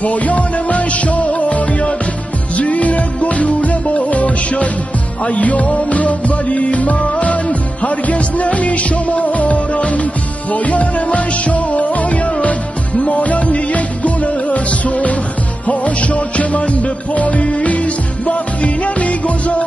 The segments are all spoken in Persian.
پایان من شاید زیر گلوله باشد. ایام را ولی من هرگز نمی شمارم. پایان من شاید مانند یک گل سرخ. هاشا که من به پاییز وقتی نمی‌گذارم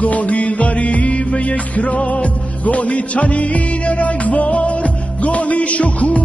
گاهی غریب یک راد گاهی تنین رگبار گاهی شکوه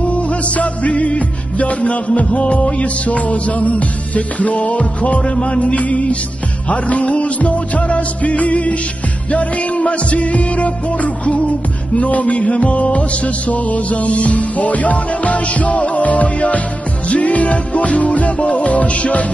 در نغمه های سازم تکرار کار من نیست. هر روز نوتر از پیش در این مسیر پرکوب نامی حماس سازم. پایان من شاید زیر گلوله باشد.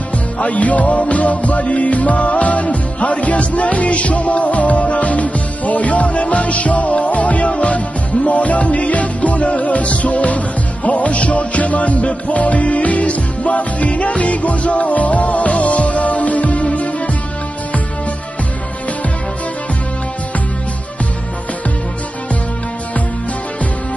ایام را ولی من هرگز نمی شمارم پایان من شاید مانند یک گل سرخ پاییز وقتی نمی‌گذارم.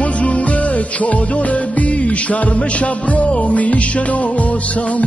حضور چادر بی شرم شب را می‌شناسم.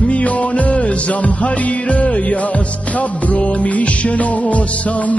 میان زمحریره از تب را می‌شناسم.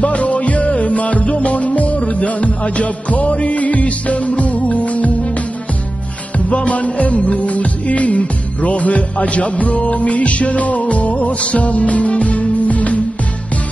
برای مردمان مردن عجب کاریست امروز. و من امروز این راه عجب را می‌شناسم.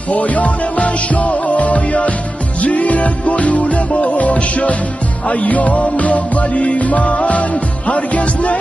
پایان من شاید زیر گلوله باشد. ایام را ولی من هرگز نمی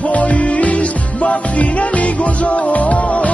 پاییز وقتی نمی‌گذارم.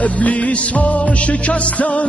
ابلیس ها شکستن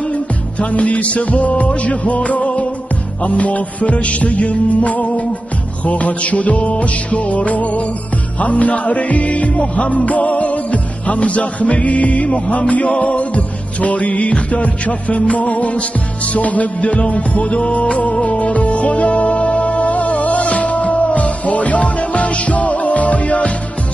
تندیس واژه ها را اما فرشته ما خواهد شد آشکارا هم نعره ایم و هم باد هم زخمه ایم و هم یاد. تاریخ در کف ماست صاحب دلان خدا.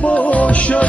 گلوله باشد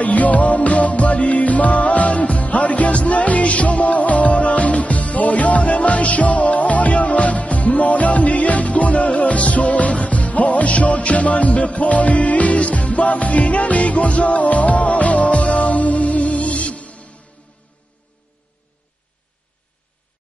ایام را ولی من هرگز نمی شمارم پایان من شاید مانند یک گل سرخ. هاشا که من به پاییز وقتی نمی‌گذارم